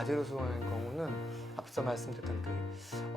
과제로 수행하는 경우는 앞서 말씀드렸던 그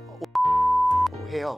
어, 해요.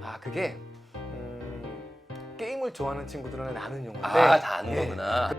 아 그게 음, 게임을 좋아하는 친구들은 아는 용어인데 아, 다 아는 예, 거구나.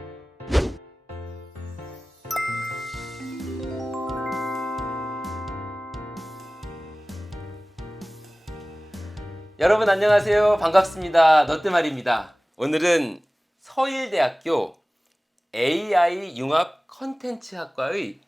여러분 안녕하세요. 반갑습니다. 너뜨말입니다. 오늘은 서일대학교 AI 융합 컨텐츠 학과의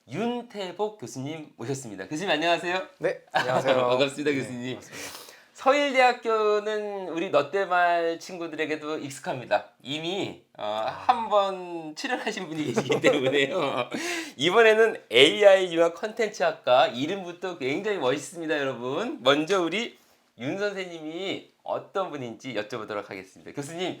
윤태복 교수님 모셨습니다. 교수님 안녕하세요. 네 안녕하세요. 반갑습니다, 네, 교수님. 반갑습니다. 서일대학교는 우리 너때말 친구들에게도 익숙합니다. 이미 어, 한번 출연하신 분이 계시기 때문에요. 이번에는 AI 융합 컨텐츠 학과 이름부터 굉장히 멋있습니다, 여러분. 먼저 우리 윤 선생님이 어떤 분인지 여쭤보도록 하겠습니다. 교수님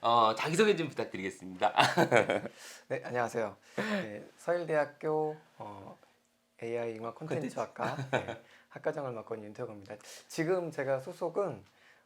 어, 자기소개 좀 부탁드리겠습니다. 네 안녕하세요. 네, 서일대학교 어, AI 융합 콘텐츠학과 네, 학과장을 맡고 있는 윤태호입니다. 지금 제가 소속은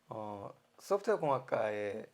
어, 소프트웨어 공학과의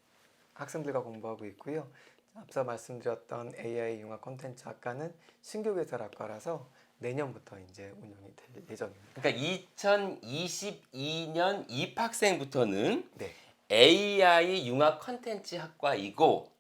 학생들과 공부하고 있고요. 앞서 말씀드렸던 AI 융합 콘텐츠 학과는 신규 개설학과라서 내년부터 이제 운영이 될 예정입니다. 그러니까 2022년 입학생부터는 네. AI 융합 컨텐츠 학과이고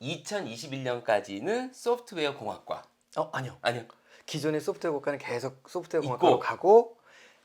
2021년까지는 소프트웨어 공학과. 어 아니요. 아니요. 기존의 소프트웨어 공학과는 계속 소프트웨어 있고. 공학과로 가고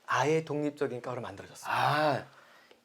아예 독립적인 과로 만들어졌어요. 아,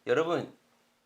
여러분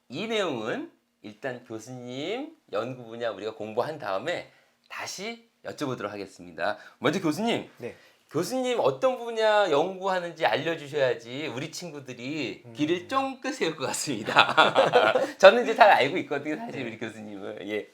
이 내용은 일단 교수님 연구 분야 우리가 공부한 다음에 다시 여쭤보도록 하겠습니다. 먼저 교수님, 네. 교수님 어떤 분야 연구하는지 알려주셔야지 우리 친구들이 음. 길을 쫑긋 세울 것 같습니다. 저는 이제 잘 알고 있거든요, 사실 우리 교수님은. 예,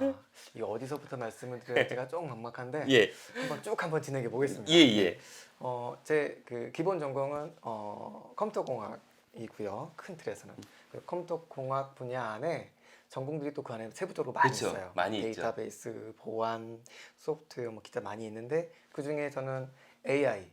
아, 이거 어디서부터 말씀을 드려야 제가 조금 막막한데 예, 한번 쭉 한번 진행해 보겠습니다. 예, 예. 어, 제 그 기본 전공은 어, 컴퓨터 공학이고요. 큰 틀에서는 그 컴퓨터 공학 분야 안에 전공들이 또 그 안에 세부적으로 많이 그쵸, 있어요. 많이 있죠. 데이터베이스, 보안, 소프트웨어 뭐 기타 많이 있는데 그 중에 저는 AI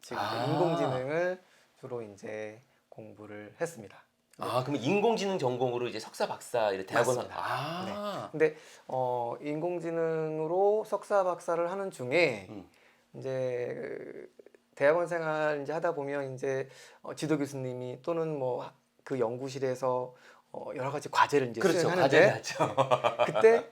지금 아. 인공지능을 주로 이제 공부를 했습니다. 아, 그러면 인공지능 전공으로 이제 석사, 박사 이렇게 대학원 맞습니다. 아, 근데 어, 인공지능으로 석사 박사를 하는 중에 음. 이제 그 대학원 생활 이제 하다 보면 이제 어, 지도 교수님이 또는 뭐 그 연구실에서 어, 여러 가지 과제를 이제 그렇죠. 수행하는데 하죠. 그때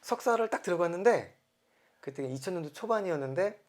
석사를 딱 들어갔는데 그때 2000년도 초반이었는데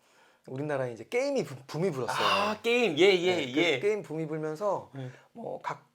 우리나라에 이제 게임이 부- 붐이 불었어요. 아, 게임. 예, 예, 네, 그 예. 게임 붐이 불면서 음. 뭐각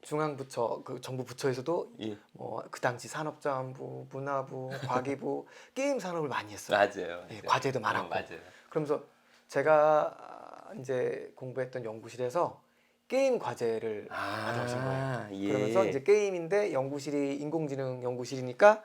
중앙 부처 그 정부 부처에서도 예. 뭐그 당시 산업자원부, 문화부, 과기부 게임 산업을 많이 했어요. 맞아요. 예. 과제도 어, 많았고. 맞아요. 그러면서 제가 이제 공부했던 연구실에서 게임 과제를 가져오신 거예요. 예. 그러면서 이제 게임인데 연구실이 인공지능 연구실이니까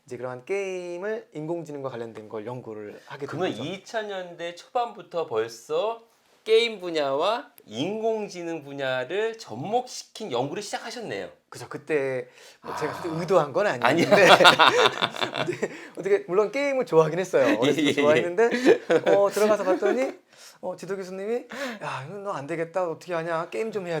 이제 그러한 게임을 인공지능과 관련된 걸 연구를 하게 된 그러면 거죠. 2000년대 초반부터 벌써 게임 분야와 인공지능 분야를 접목시킨 연구를 시작하셨네요. 그죠. 그때 뭐 제가 아. 솔직히 의도한 건 아니요. 아니었는데 어떻게 물론 게임을 좋아하긴 했어요. 어렸을 때 예, 예, 좋아했는데 어, 들어가서 봤더니 어, 지도 교수님이 야, 너안 되겠다. 어떻게 하냐? 게임 좀 해야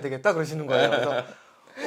되겠다 그러시는 거예요. 그래서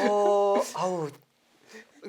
어, 아우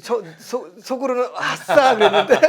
저 속, 속으로는 아싸 그랬는데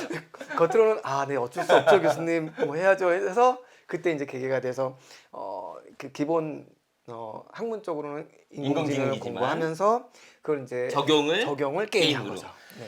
겉으로는 아, 네 어쩔 수 없죠 교수님 뭐 해야죠 해서 그때 이제 계기가 돼서 어, 그 기본 어, 학문적으로는 인공지능을 인공지능이지만 공부하면서 그걸 이제 적용을 적용을 게임한 게임으로. 거죠. 네.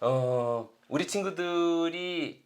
어, 우리 친구들이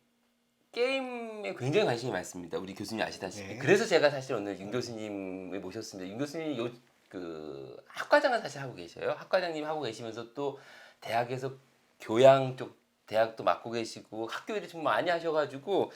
게임에 굉장히 관심이 많습니다. 우리 교수님 아시다시피. 네. 그래서 제가 사실 오늘 윤 교수님을 모셨습니다. 윤 교수님 요그 학과장을 사실 하고 계셔요. 학과장님 하고 계시면서 또 대학에서 교양 쪽 대학도 맡고 계시고 학교 일을 좀 많이 하셔가지고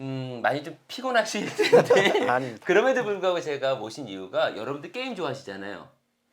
음 많이 좀 피곤하실 텐데 아닙니다. 그럼에도 불구하고 제가 모신 이유가 여러분들 게임 좋아하시잖아요.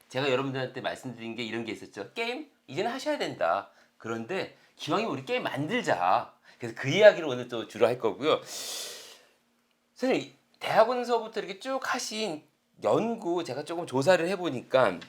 제가 여러분들한테 말씀드린 게 이런 게 있었죠. 게임 이제는 하셔야 된다. 그런데 기왕이면 우리 게임 만들자. 그래서 그 이야기를 오늘 또 주로 할 거고요. 선생님 대학원서부터 이렇게 쭉 하신 연구 제가 조금 조사를 해보니까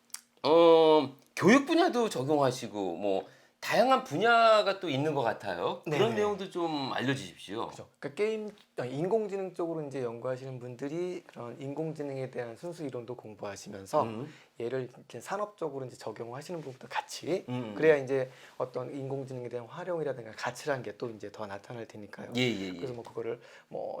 어 교육 분야도 적용하시고 뭐 다양한 분야가 또 있는 것 같아요. 그런 네네. 내용도 좀 알려주십시오. 그죠. 그러니까 게임 인공지능 쪽으로 이제 연구하시는 분들이 그런 인공지능에 대한 순수 이론도 공부하시면서 음. 얘를 이렇게 산업적으로 이제 적용하시는 부분도 같이 음. 그래야 이제 어떤 인공지능에 대한 활용이라든가 가치라는 게 또 이제 더 나타날 테니까요. 예, 예, 예. 그래서 뭐 그거를 뭐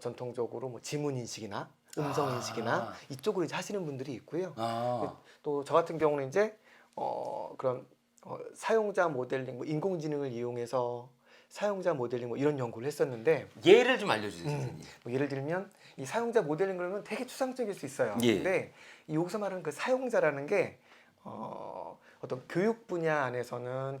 전통적으로 뭐 지문 인식이나 음성 아. 인식이나 이쪽으로 이제 하시는 분들이 있고요. 아, 또 저 같은 경우는 이제 어 그런 어, 사용자 모델링, 뭐 인공지능을 이용해서 사용자 모델링 뭐 이런 연구를 했었는데 예를 좀 알려주세요, 음. 선생님. 뭐 예를 들면 이 사용자 모델링 그러면 되게 추상적일 수 있어요. 예. 근데 이 여기서 말하는 그 사용자라는 게 어, 어떤 교육 분야 안에서는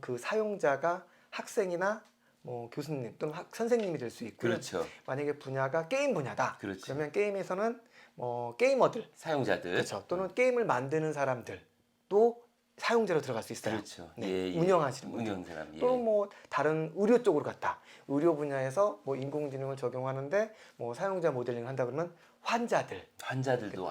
그 사용자가 학생이나 뭐 교수님 또는 학, 선생님이 될 수 있고요. 그렇죠. 만약에 분야가 게임 분야다. 그렇지. 그러면 게임에서는 뭐 게이머들 사용자들. 그렇죠. 또는 게임을 만드는 사람들도 사용자로 들어갈 수 있어요. 그렇죠. 네, 예, 예. 운영하시는 분들. 운영 사람. 예. 또뭐 다른 의료 쪽으로 갔다. 의료 분야에서 뭐 인공지능을 적용하는데 뭐 사용자 모델링 한다 그러면 환자들 환자들도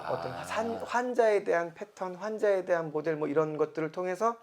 아. 어떤 산, 환자에 대한 패턴, 환자에 대한 모델 뭐 이런 것들을 통해서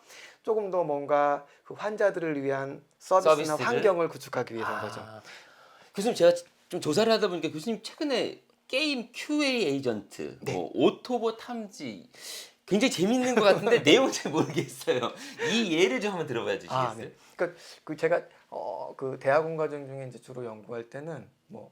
조금 더 뭔가 그 환자들을 위한 서비스나 서비스를? 환경을 구축하기 위해서인 아. 거죠. 교수님 제가 좀 조사를 하다 보니까 교수님 최근에 게임 QA 에이전트, 네. 뭐 오토보 탐지 굉장히 재밌는 것 같은데 내용을 잘 모르겠어요. 이 예를 좀 한번 들어봐 주시겠어요? 아, 네. 그러니까 그 제가 어, 그 대학원 과정 중에 이제 주로 연구할 때는 뭐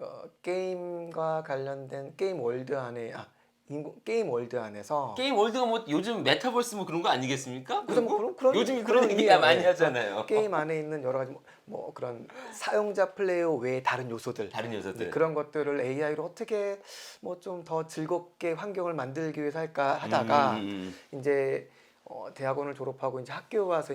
어, 게임과 관련된 게임 월드 안에 아 인공, 게임 월드 안에서 게임 월드가 뭐 요즘 메타버스 뭐 그런 거 아니겠습니까? 뭐 그런 그런 요즘 그런 그런 얘기. 많이 네. 하잖아요. 게임 안에 있는 여러 가지 뭐, 뭐 그런 사용자 플레이어 외의 다른 요소들 다른 요소들. 네, 그런 것들을 AI로 어떻게 뭐 좀 더 즐겁게 환경을 만들기 위해서 할까 하다가 음, 음, 이제 어, 대학원을 졸업하고 이제 학교 와서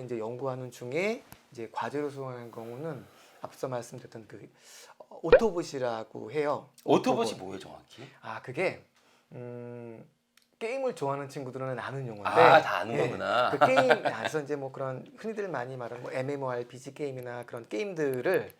이제 연구하는 중에 이제 과제로 수행하는 경우는 앞서 말씀드렸던 그 어, 오토봇이라고 해요. 음. 오토봇이 뭐예요 정확히? 아 그게 음, 게임을 좋아하는 친구들은 아는 용어인데 아 다 아는 예, 거구나. 그 게임 안에서 이제 뭐 그런 흔히들 많이 말하는 뭐 MMORPG 게임이나 그런 게임들을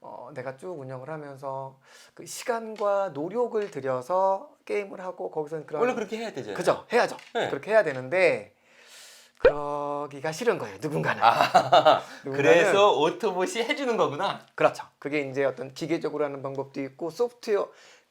어, 내가 쭉 운영을 하면서 그 시간과 노력을 들여서 게임을 하고 거기서 그런 원래 그렇게 해야 되잖아요. 그죠 해야죠 네. 그렇게 해야 되는데 그러기가 싫은 거예요 누군가는 아, 누군가는 그래서 오토봇이 해주는 거구나. 그렇죠 그게 이제 어떤 기계적으로 하는 방법도 있고 소프트웨어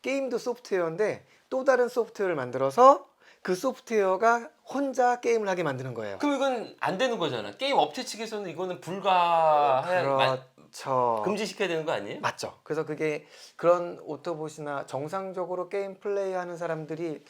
게임도 소프트웨어인데 또 다른 소프트웨어를 만들어서 그 소프트웨어가 혼자 게임을 하게 만드는 거예요 그럼 이건 안 되는 거잖아. 게임 업체 측에서는 이거는 불가 그렇죠 금지시켜야 되는 거 아니에요? 맞죠. 그래서 그게 그런 오토봇이나 정상적으로 게임 플레이하는 사람들이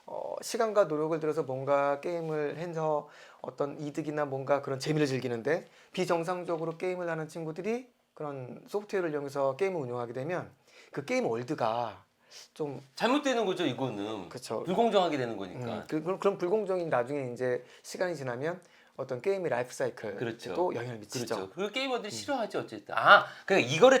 어, 시간과 노력을 들여서 뭔가 게임을 해서 어떤 이득이나 뭔가 그런 재미를 즐기는데 비정상적으로 게임을 하는 친구들이 그런 소프트웨어를 이용해서 게임을 운영하게 되면 그 게임 월드가 좀 잘못되는 거죠 이거는. 그렇죠. 불공정하게 되는 거니까. 음, 그, 그런 불공정이 나중에 이제 시간이 지나면 어떤 게임의 라이프 사이클에도 그렇죠. 영향을 미치죠. 그렇죠. 그 게이머들이 싫어하지 어쨌든. 아, 그러니까 이거를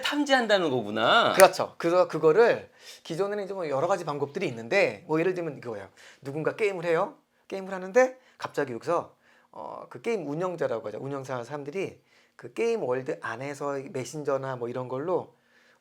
탐지한다는 거구나. 그렇죠. 그래서 그거를 기존에는 이제 뭐 여러 가지 방법들이 있는데 뭐 예를 들면 이거예요. 누군가 게임을 해요. 게임을 하는데 갑자기 여기서 어, 그 게임 운영자라고 하죠. 운영사 사람들이 그 게임 월드 안에서 메신저나 뭐 이런 걸로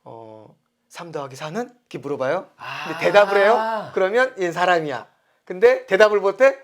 어, 3 더하기 4는? 이렇게 물어봐요. 아. 근데 대답을 해요. 그러면 얘는 사람이야. 근데 대답을 못해?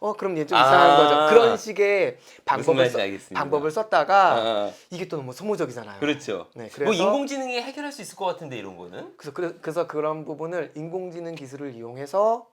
어, 그럼 얘좀 아. 이상한 거죠. 그런 식의 방법을, 써. 방법을 썼다가 아, 이게 또 너무 소모적이잖아요. 그렇죠. 네, 뭐 그래서 인공지능이 해결할 수 있을 것 같은데 이런 거는? 그래서 그래- 그래서 그런 부분을 인공지능 기술을 이용해서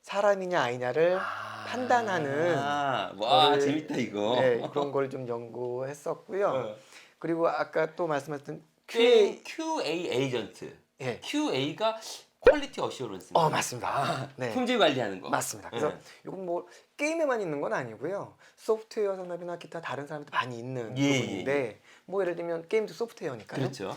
사람이냐 아니냐를 아, 판단하는 아, 와 재밌다 이거. 네, 그런 걸 좀 연구했었고요. 어. 그리고 아까 또 말씀하셨던 QA QA, 에이전트. 예. QA가 퀄리티 어시어런스. 어 맞습니다. 네. 품질 관리하는 거. 맞습니다. 그래서 네. 이건 뭐 게임에만 있는 건 아니고요. 소프트웨어 산업이나 기타 다른 사람도 많이 있는 예, 부분인데 뭐 예를 들면 게임도 소프트웨어니까요. 그렇죠.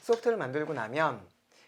소프트웨어를 만들고 나면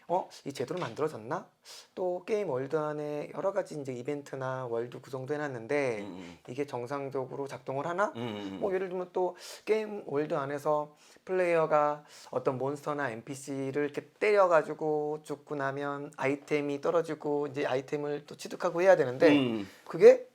어, 이 제도로 만들어졌나? 또 게임 월드 안에 여러 가지 이제 이벤트나 월드 구성도 해놨는데 음, 이게 정상적으로 작동을 하나? 음, 음. 뭐 예를 들면 또 게임 월드 안에서 플레이어가 어떤 몬스터나 NPC를 이렇게 때려가지고 죽고 나면 아이템이 떨어지고 이제 아이템을 또 취득하고 해야 되는데 음. 그게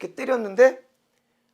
이렇게 때렸는데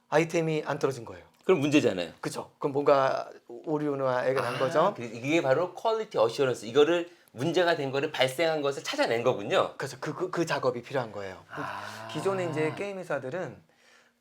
아이템이 안 떨어진 거예요. 그럼 문제잖아요. 그죠? 그럼 뭔가 오류나 애가 난 거죠. 아, 그- 이게 바로 퀄리티 어시어런스. 이거를 문제가 된 거를 발생한 것을 찾아낸 거군요. 그래서 그, 그, 그 작업이 필요한 거예요. 아. 기존에 이제 게임 회사들은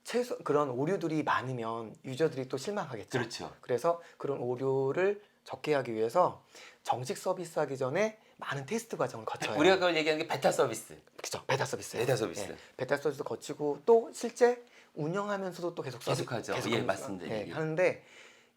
최소 그런 오류들이 많으면 유저들이 또 실망하겠죠. 그렇죠. 그래서 그런 오류를 적게 하기 위해서 정식 서비스하기 전에 많은 테스트 과정을 거쳐요. 우리가 그걸 얘기하는 게 베타 서비스. 그죠 베타 서비스. 베타 서비스. 베타 서비스 거치고 또 실제 운영하면서도 또 계속 서비- 계속하죠. 예, 하면서, 맞습니다. 예, 예. 하는데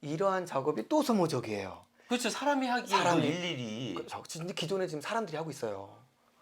이러한 작업이 또 소모적이에요. 그렇죠. 사람이 하기에 사람이- 사람이 일일이. 진짜 기존에 지금 사람들이 하고 있어요.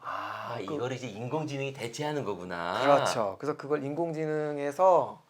아, 그- 이거를 이제 인공지능이 대체하는 거구나. 그렇죠. 그래서 그걸 인공지능에서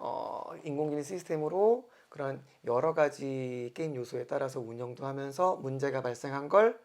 어, 인공지능 시스템으로 그런 여러 가지 게임 요소에 따라서 운영도 하면서 문제가 발생한 걸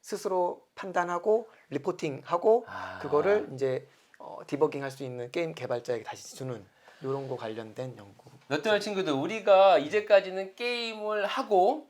스스로 판단하고 리포팅하고 아. 그거를 이제 어, 디버깅 할 수 있는 게임 개발자에게 다시 주는 이런 거 관련된 연구. 롯데말 친구들 우리가 이제까지는 게임을 하고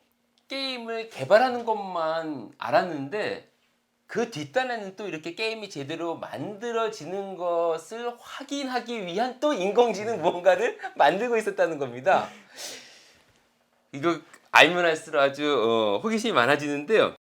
게임을 개발하는 것만 알았는데 그 뒷단에는 또 이렇게 게임이 제대로 만들어지는 것을 확인하기 위한 또 인공지능 무언가를 만들고 있었다는 겁니다. 이거 알면 할수록 아주 어, 호기심이 많아지는데요.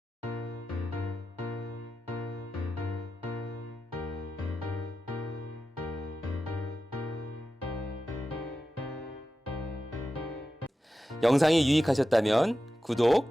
영상이 유익하셨다면 구독,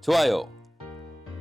좋아요,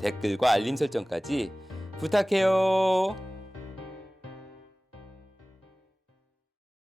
댓글과 알림 설정까지 부탁해요.